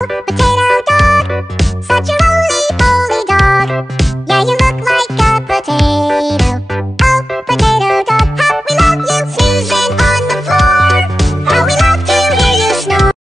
Potato